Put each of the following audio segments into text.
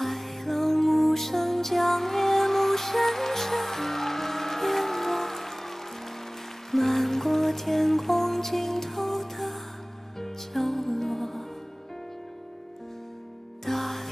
海浪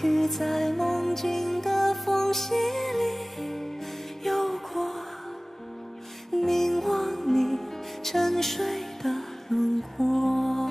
雨在梦境的缝隙里游过，凝望你沉睡的轮廓，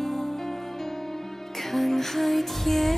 看海天。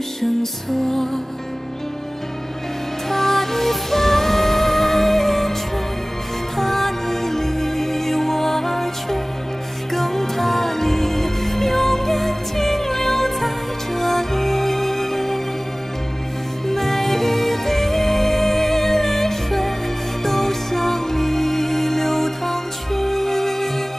绳索。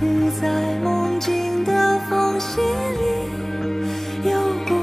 是在梦境的缝隙里游过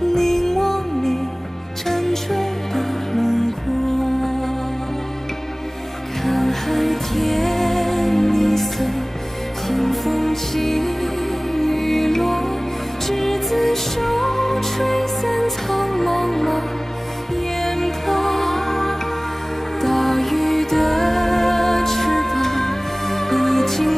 凝望你沉睡的轮廓看海天一色听风起雨落执子手。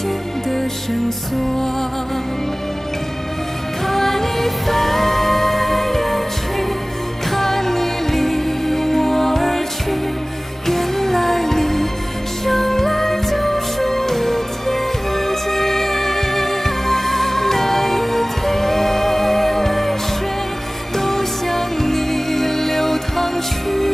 线的绳索，看你飞。